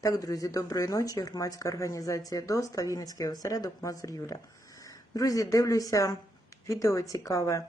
Так, друзі, доброї ночі. Громадська організація ДОСТА, Вінницький осередок, Мазур Юля. Друзі, дивлюся відео цікаве.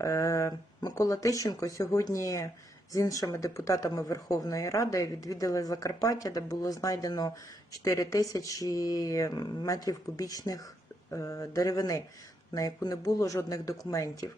Е, Микола Тищенко сьогодні з іншими депутатами Верховної Ради відвідали Закарпаття, де було знайдено 4 тисячі метрів кубічних е, деревини, на яку не було жодних документів.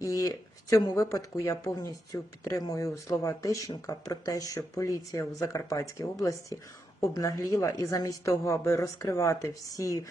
І в цьому випадку я повністю підтримую слова Тищенка про те, що поліція в Закарпатській області обнагліла і замість того, аби розкривати всі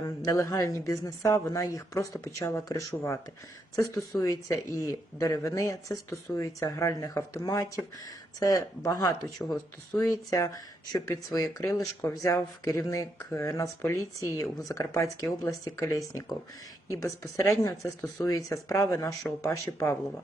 нелегальні бізнеса, вона їх просто почала кришувати. Це стосується і деревини, це стосується гральних автоматів, це багато чого стосується, що під своє крилишко взяв керівник е, Нацполіції у Закарпатській області Колєсніков. І безпосередньо це стосується справи нашого Паші Павлова.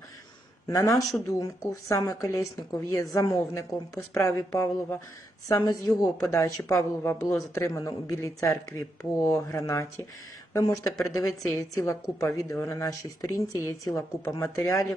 На нашу думку, саме Колєсніков є замовником по справі Павлова. Саме з його подачі Павлова було затримано у Білій церкві по гранаті. Ви можете передивитися, є ціла купа відео на нашій сторінці, є ціла купа матеріалів,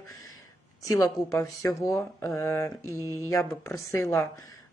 ціла купа всього. Е, І я би просила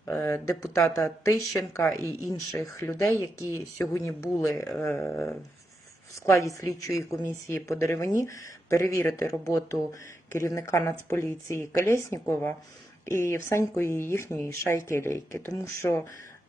е, депутата Тищенка і інших людей, які сьогодні були е, в складі слідчої комісії по деревині, перевірити роботу керівника Нацполіції Колєснікова і всенької їхньої шайки лейки, тому що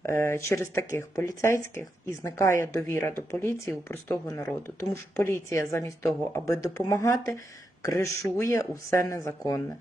е, через таких поліцейських і зникає довіра до поліції у простого народу, тому що поліція замість того, аби допомагати, кришує усе незаконне.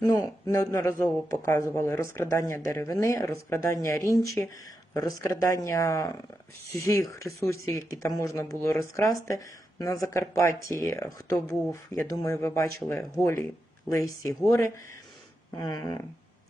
Ну, неодноразово показували розкрадання деревини, розкрадання рінчі, розкрадання всіх ресурсів, які там можна було розкрасти. На Закарпатті, хто був, я думаю, ви бачили голі лисі гори.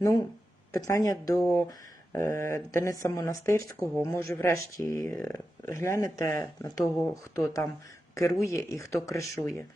Ну, питання до е, Дениса Монастирського. Може, врешті е, глянете на того, хто там керує і хто кришує.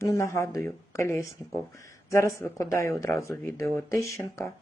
Ну, нагадую, Колєсніков. Зараз викладаю одразу відео Тищенка.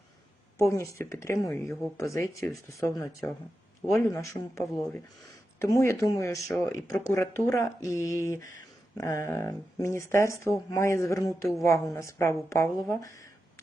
Повністю підтримую його позицію стосовно цього. Волю нашому Павлові. Тому я думаю, що і прокуратура, і е, міністерство має звернути увагу на справу Павлова,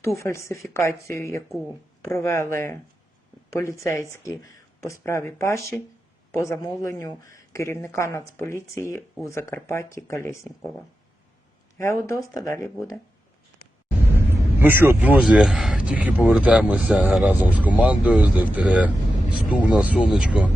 ту фальсифікацію, яку провели поліцейські по справі Паші по замовленню керівника Нацполіції у Закарпатті Колєснікова. Геодоста далі буде. Ну що, друзі, тільки повертаємося разом з командою з ДФТГ Стугна, сонечко.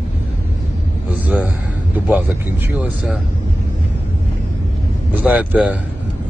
З доба закінчилася. Ви знаєте,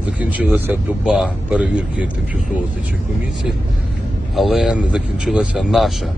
закінчилася доба перевірки тимчасової слідчих комісій, але не закінчилася наша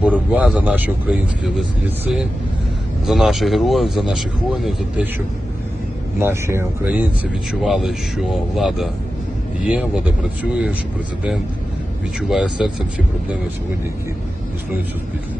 боротьба за наші українські ліс- ліси, за наших героїв, за наших воїнів, за те, щоб наші українці відчували, що влада є, влада працює, що президент відчуває серцем всі проблеми сьогодні, які існують в суспільстві.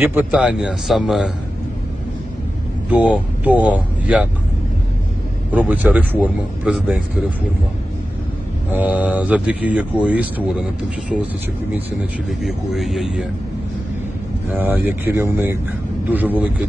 Є питання саме до того, як робиться реформа, президентська реформа, е, завдяки якої і створена тимчасова слідча комісія, на чолі якої я є, е, як керівник. Дуже велика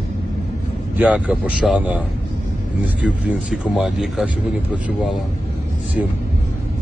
дяка, пошана низький всій команді, яка сьогодні працювала всім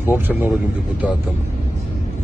хлопцям народним депутатам,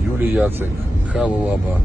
Юлій Яцик, Михайло Лаба,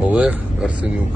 Олег Арсенюк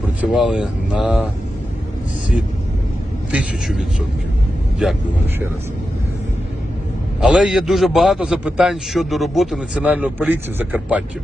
працювали на всі тисячу відсотків. Дякую вам ще раз. Але є дуже багато запитань щодо роботи Національної поліції в Закарпатті.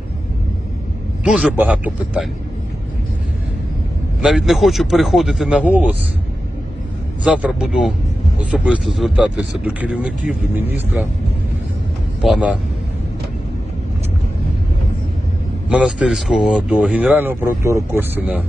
Дуже багато питань. Навіть не хочу переходити на голос. Завтра буду особисто звертатися до керівників, до міністра, пана Монастирського, до генерального прокурора Костіна,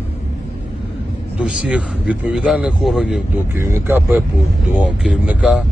до всіх відповідальних органів, до керівника ПЕПу, до керівника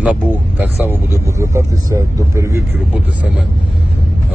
НАБУ. Так само будемо звертатися до перевірки роботи саме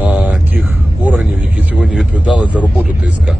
а, тих органів, які сьогодні відповідали за роботу ТСК.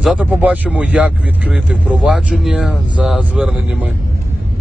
Завтра побачимо, як відкрити впровадження за зверненнями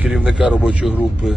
керівника робочої групи.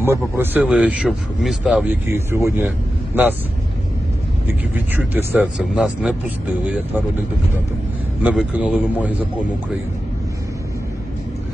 Ми попросили, щоб міста, в які сьогодні нас, які відчуйте серцем, нас не пустили як народних депутатів, не виконали вимоги закону України.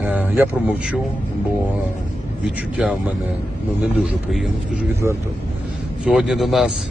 Е, Я промовчу, бо відчуття в мене ну, не дуже приємно, скажу відверто. Сьогодні до нас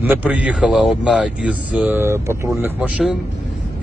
не приїхала одна із е, патрульних машин,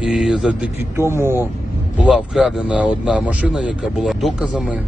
і завдяки тому була вкрадена одна машина, яка була доказами,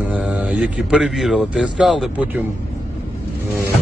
е, які перевірила ТСК, але потім е,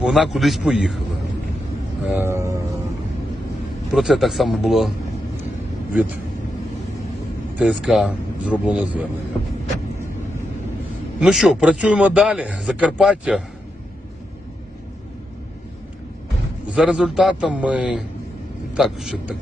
вона кудись поїхала. Е, Про це так само було від ТСК зроблено звернення. Ну що, працюємо далі. Закарпаття. За результатами, так, ще так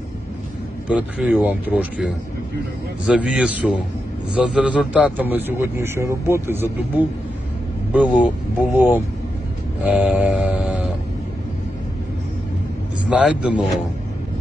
передкрию вам трошки завісу. За, результатами сьогоднішньої роботи за добу було, було е, знайдено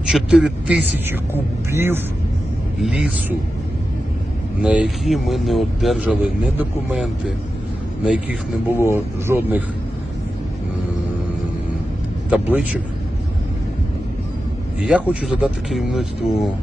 4 тисячі кубів лісу, на які ми не одержали ні документи, на яких не було жодних м, табличок. І я хочу задати керівництву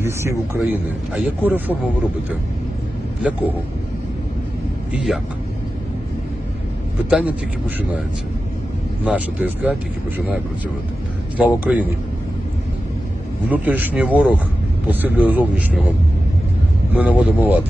лісів України. А яку реформу ви робите? Для кого? І як? Питання тільки починається. Наша ТСК тільки починає працювати. Слава Україні! Внутрішній ворог посилює зовнішнього. Ми наводимо лад.